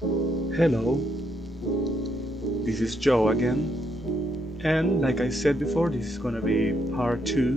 Hello, this is Jo again, and like I said before, this is gonna be part two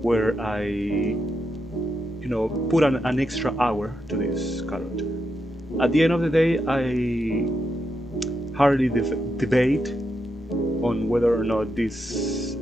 where I, you know, put an, an extra hour to this character. At the end of the day, I hardly def- debate on whether or not this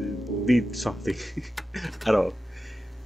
did something at all.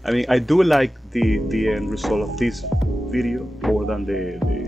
I mean, I do like the the end result of this video more than the, the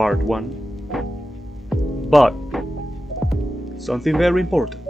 part one, but something very important,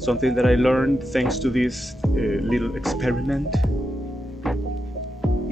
something that I learned thanks to this uh, little experiment,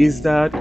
is that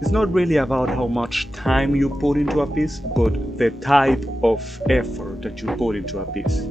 it's not really about how much time you put into a piece, but the type of effort that you put into a piece.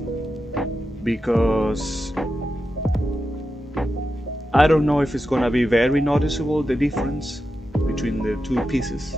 Because I don't know if it's gonna be very noticeable the difference between the two pieces.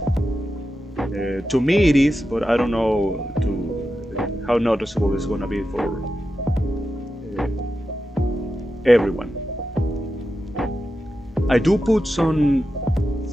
Uh, to me, it is, but I don't know to how noticeable it's gonna be for uh, everyone. I do put some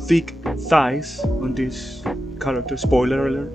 thick thighs on this character. Spoiler alert.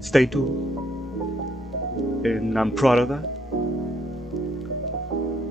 Stay tuned. And I'm proud of that.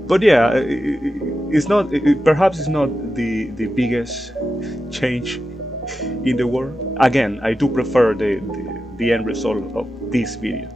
But yeah, it's not. Perhaps it's not the the biggest change in the world. Again, I do prefer the the, the end result of this video.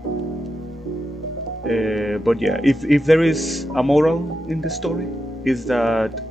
Uh, but yeah, if if there is a moral in the story, is that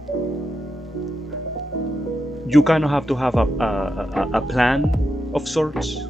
you kind of have to have a, a, a, plan of sorts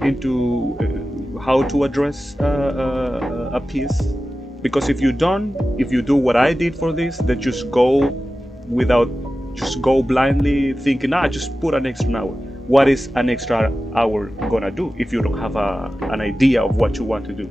into uh, how to address uh, uh, a piece because if you don't if you do what i did for this that just go without just go blindly thinking ah just put an extra hour what is an extra hour gonna do if you don't have a, an idea of what you want to do?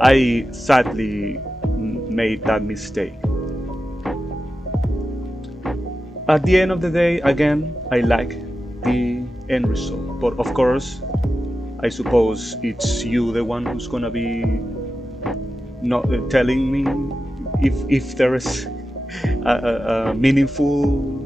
I sadly made that mistake. At the end of the day again i like the end result. But of course i suppose it's you the one who's gonna be not uh, telling me if if there is a, a, a meaningful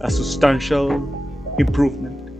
a substantial improvement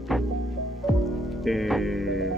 uh,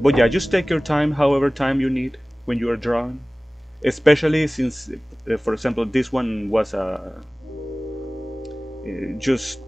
but yeah just take your time however time you need when you are drawing especially since uh, for example this one was a uh, just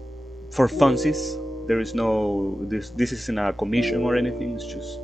for funsies. There is no this. This isn't a commission or anything. It's just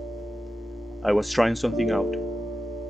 I was trying something out.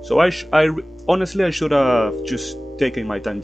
So I, I honestly I should have just taken my time.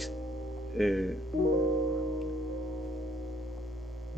Uh,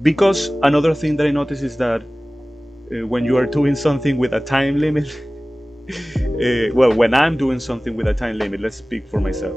because another thing that I noticed is that uh, when you are doing something with a time limit, uh, well, when I'm doing something with a time limit, let's speak for myself.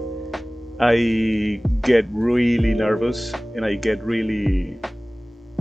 I get really nervous and I get really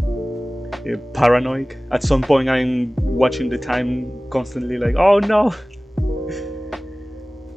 uh, paranoid. At some point, I'm watching the time constantly, like, oh no.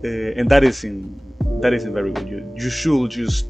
Uh, and that isn't that isn't very good. You you should just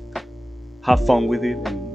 have fun with it and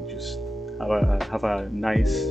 have a have a nice,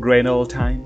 grand old time.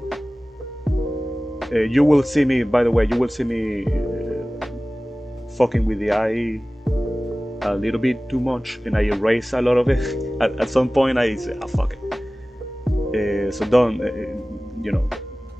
Uh, you will see me, by the way, you will see me uh, fucking with the eye a little bit too much and I erase a lot of it. at, at some point, I say, ah, fuck it. Uh, so don't, uh, you know,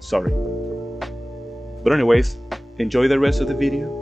sorry. But, anyways, enjoy the rest of the video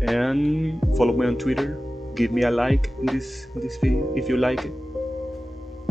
and follow me on Twitter. Give me a like in this in this video if you like it.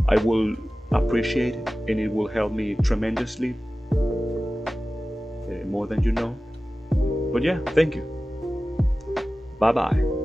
I will appreciate it and it will help me tremendously, uh, more than you know. But yeah, thank you. Bye bye.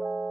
You.